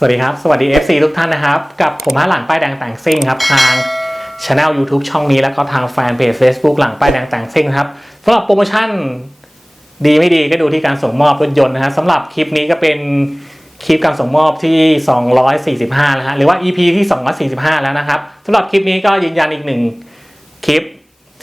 สวัสดีครับ สวัสดี FC ทุกท่านนะครับ กับผมฮะหลังป้ายแดงแต่งซิ่งครับทางช anel YouTube ช่องนี้แล้วก็ทางแฟนเพจ Facebook หลังป้ายแดงแต่งซิ่งครับสำหรับโปรโมชั่นดีไม่ดีก็ดูที่การส่งมอบรถยนต์นะฮะสำหรับคลิปนี้ก็เป็นคลิปการส่งมอบที่ 245นะฮะหรือว่า EP ที่ 245 แล้วนะครับสำหรับคลิปนี้ก็ยืนยันอีกหนึ่งคลิป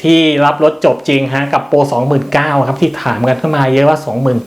ที่รับรถจบจริงฮะกับโปร 29,000ครับที่ถามกันเข้ามาเยอะว่า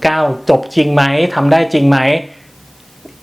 29,000 จบจริงไหมทำได้จริงไหม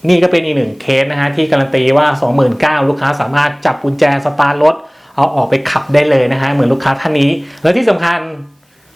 นี่ก็เป็นอีกหนึ่งเคสนะฮะที่การันตีว่า 29,000 ลูกค้าสามารถจับกุญแจสตาร์ทรถเอาออกไปขับได้เลยนะฮะเหมือนลูกค้าท่านนี้ แล้วที่สำคัญ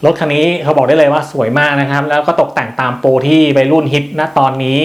รถคันนี้เขาบอกได้เลยว่าสวยมากนะครับ แล้วก็ตกแต่งตามโปรที่วัยรุ่นฮิตณตอนนี้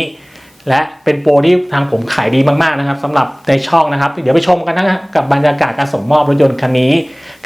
และเป็นโปรที่ทางผมขายดีมากๆนะครับสำหรับในช่องนะครับ เดี๋ยวไปชมกันนะกับบรรยากาศการส่งมอบรถยนต์คันนี้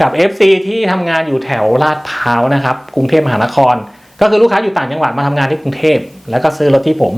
กับ FC ที่ทำงานอยู่แถวลาดพร้าวนะครับกรุงเทพมหานคร ก็คือลูกค้าอยู่ต่างจังหวัดมาทำงานที่กรุงเทพแล้วก็ซื้อรถที่ผม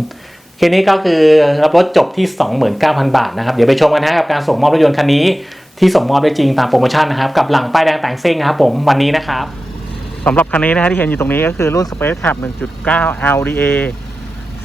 คสนี้ก็คือรับรถจบที่ 29,000 บาทนะครับ เดี๋ยวไปชมกันนะกับการส่งมอบรถยนต์คันนี้ที่ส่งมอบได้จริงตามโปรโมชั่นนะครับกับหลังป้ายแดงแต่งซิ่งนะครับผมวันนี้นะครับสำหรับคันนี้นะฮะที่เห็นอยู่ตรงนี้ก็คือรุ่น Space Cab 1.9 LDA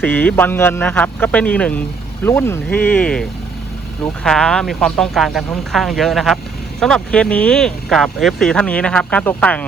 สีบอลเงินนะครับ ก็เป็นอีกหนึ่งรุ่นที่ลูกค้ามีความต้องการกันค่อนข้างเยอะนะครับสำหรับเคสนี้กับ FC ท่านนี้นะครับ การตกแต่ง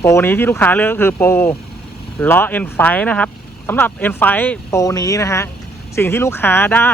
โปรนี้ที่ลูกค้าเลือกก็คือโปรล้อ N5 นะครับำหรับ N5 Pro นี้นะฮะ สิ่งที่ลูกค้าได้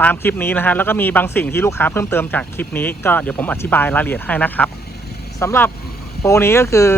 ตามคลิปนี้นะฮะ แล้วก็มีบางสิ่งที่ลูกค้าเพิ่มเติมจากคลิปนี้ ก็เดี๋ยวผมอธิบายรายละเอียดให้นะครับสำหรับโปรนี้ก็คือ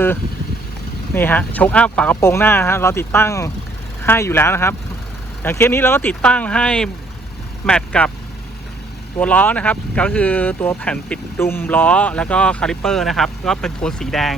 นี่ฮะชคอัพฝากระโปรงหน้าฮะเราติดตั้งให้อยู่แล้วนะครับ อย่างเคสนี้เราก็ติดตั้งให้แมทกับตัวล้อนะครับ ก็คือตัวแผ่นปิดดุมล้อแล้วก็คาลิปเปอร์นะครับ ก็เป็นโทนสีแดง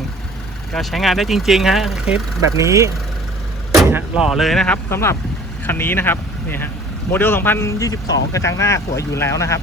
ก็ใช้งานได้จริงๆฮะเคสแบบนี้ นี่ฮะหล่อเลยนะครับสำหรับคันนี้นะครับนี่ฮะโมเดล 2022 กระจังหน้าสวยอยู่แล้วนะครับ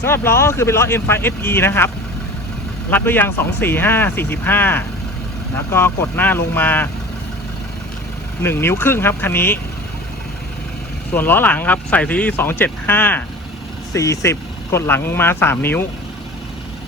สำหรับล้อคือเป็นล้อ M5 SE นะครับ รัดด้วยยาง 245 45 แล้วก็กดหน้าลงมา 1 นิ้วครึ่งครับคันนี้ ส่วนล้อหลังครับใส่ที่ 275 40 กดหลังมา 3 นิ้ว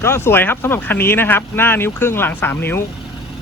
ก็สวยครับสำหรับคันนี้นะครับ หน้านิ้วครึ่งหลัง 3 นิ้ว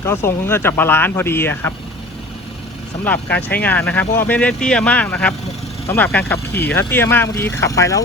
ก็ทรงก็จะบาลานซ์พอดีครับ สำหรับการใช้งานนะครับ เพราะว่าไม่ได้เตี้ยมากนะครับสำหรับการขับขี่ถ้าเตี้ยมากบางทีขับไปแล้ว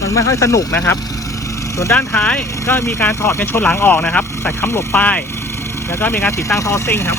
มันไม่ค่อยสนุกนะครับ ส่วนด้านท้ายก็มีการถอดกันชนหลังออกนะครับใส่ค้ำหลบป้าย แล้วก็มีการติดตั้งทอซิ่งครับ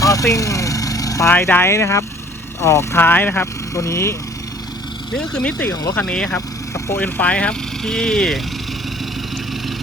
ทอซิ่งปลายไดนะครับ ออกท้ายนะครับ ตัวนี้นี่ก็คือมิติของรถคันนี้ครับกับโปรเอ็นไฟครับที่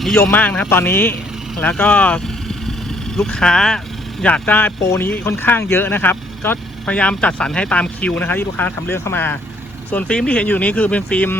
นิยมมากนะครับตอนนี้แล้วก็ลูกค้า อยากได้โปรนี้ค่อนข้างเยอะนะครับ ก็พยายามจัดสรรให้ตามคิวนะครับที่ลูกค้าทำเรื่องเข้ามา ส่วนฟิล์มที่เห็นอยู่นี้คือเป็นฟิล์ม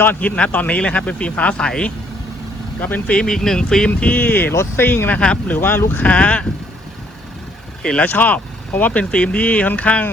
ยอดฮิตนะตอนนี้เลยครับเป็นฟิล์มฟ้าใส ก็เป็นฟิล์มอีกหนึ่งฟิล์มที่รถซิ่งนะครับ หรือว่าลูกค้า เห็นแล้วชอบ เพราะว่าเป็นฟิล์มที่ค่อนข้าง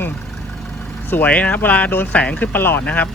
สวยนะครับ เวลาโดนแสงขึ้นตลอดนะครับ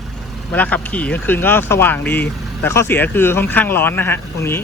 เวลาขับขี่กลางคืนก็สว่างดี แต่ข้อเสียคือค่อนข้างร้อนนะฮะตรงนี้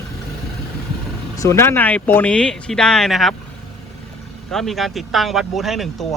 ส่วนด้านในโปรนี้ที่ได้นะครับ ก็มีการติดตั้งวัดบูทให้หนึ่งตัว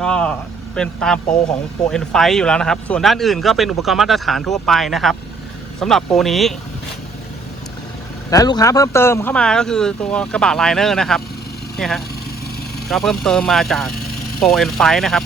ก็เป็นตามโปรของโปร N5 อยู่แล้วนะครับ ส่วนด้านอื่นก็เป็นอุปกรณ์มาตรฐานทั่วไปนะครับสำหรับโปรนี้ และลูกค้าเพิ่มเติมเข้ามาก็คือตัวกระบะไลเนอร์นะครับเนี่ยฮะก็เพิ่มเติมมาจากโปร N5 นไฟนะครับ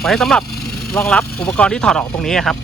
ไว้สำหรับรองรับอุปกรณ์ที่ถอดออกตรงนี้ครับ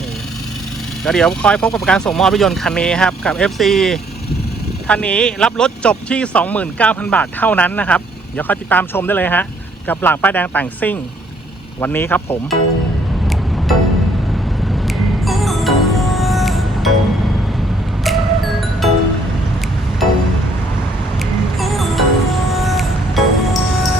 นี่ก็เดี๋ยวคอยพบกับการส่งมอบรถยนต์คันนี้ครับกับ FC ท่านนี้รับรถจบที่ 29,000 บาทเท่านั้นนะครับ เดี๋ยวคอยติดตามชมได้เลยฮะ กับหลังป้ายแดงแต่งซิ่ง วันนี้ครับผม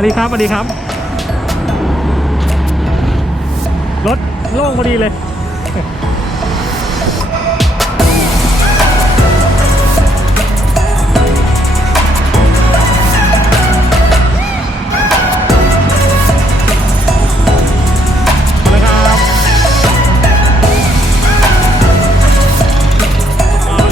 วัสดีครับสวัสดีครับ รถโล่งพอดีเลย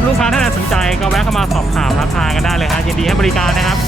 รับลูกค้าท่านใดสนใจก็แวะเข้ามาสอบถามราคากันได้เลยฮะยินดีให้บริการนะครับ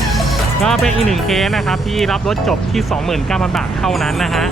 ก็เป็นอีกหนึ่งเคสนะครับที่รับรถจบที่ 29,000 บาทเท่านั้นนะฮะ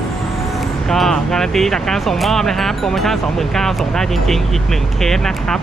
ก็การันตีจากการส่งมอบนะครับโปรโมชั่น 29,000ส่งได้จริง ๆ อีกหนึ่งเคสนะครับ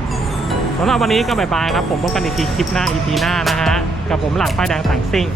สำหรับวันนี้ก็บายบายครับผมพบกันอีกทีคลิปหน้า EP หน้านะฮะกับผมหลังป้ายแดงต่างซิ่ง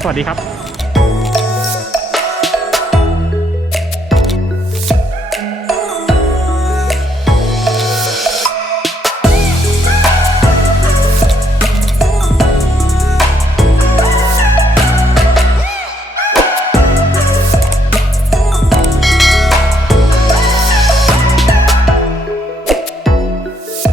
สวัสดีครับ